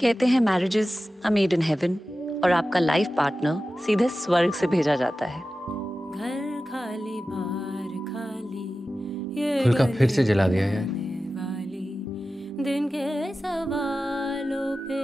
कहते हैं marriages are made in heaven और आपका लाइफ पार्टनर सीधे स्वर्ग से भेजा जाता है। घर खाली बार खाली ये फुल फिर से जला दिया यार। दिन के सवालों पे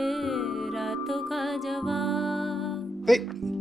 रातों का जवाब।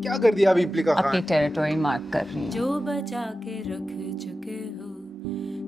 क्या कर दिया अभी इम्प्लिका अपनी टेरिटरी मार्क कर रही हूँ। जो बचा के रख चुके हो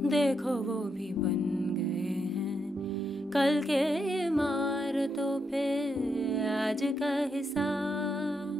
देखो वो भी बन गए हैं। कल के इमारतों पे आज का हिसाब।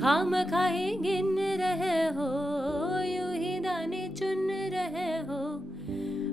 खाम खाही गिन रहे हो यूँ ही दाने चुन रहे हो।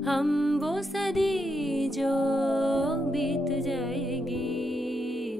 हम वो सदी जो बीत जाएगी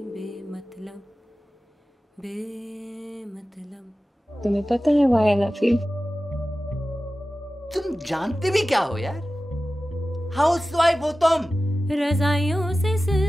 बेमतलब बेमतलब। तुम्हें पता है वाई आई लव तुम जानते भी क्या हो यार? हाउस वाइफ हो तुम। रजाइयों से सिल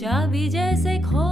चाबी जैसे खो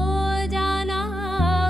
जाना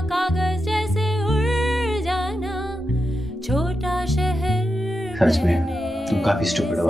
कागज़ जैसे उड़ जाना छोटा शहर सच में, तुम काफ़ी stupid हो।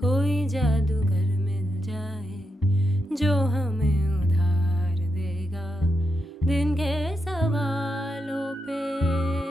कोई जादूगर मिल जाए जो हमें उधार देगा। दिन के सवालों पे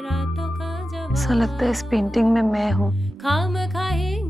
रातों का जवाब ऐसा लगता है इस पेंटिंग में मैं हूँ। खाम खाही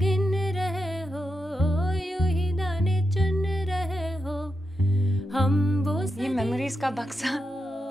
हम वो ये मेमोरीज का बक्सा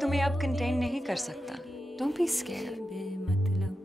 तुम्हें अब कंटेन नहीं कर सकता। डोंट बी स्केयर्ड बेमतलब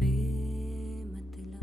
बेमतलब।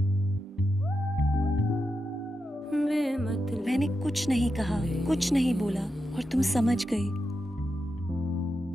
बेमतलब। मैंने कुछ नहीं कहा कुछ नहीं बोला और तुम समझ गई।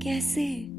कैसे?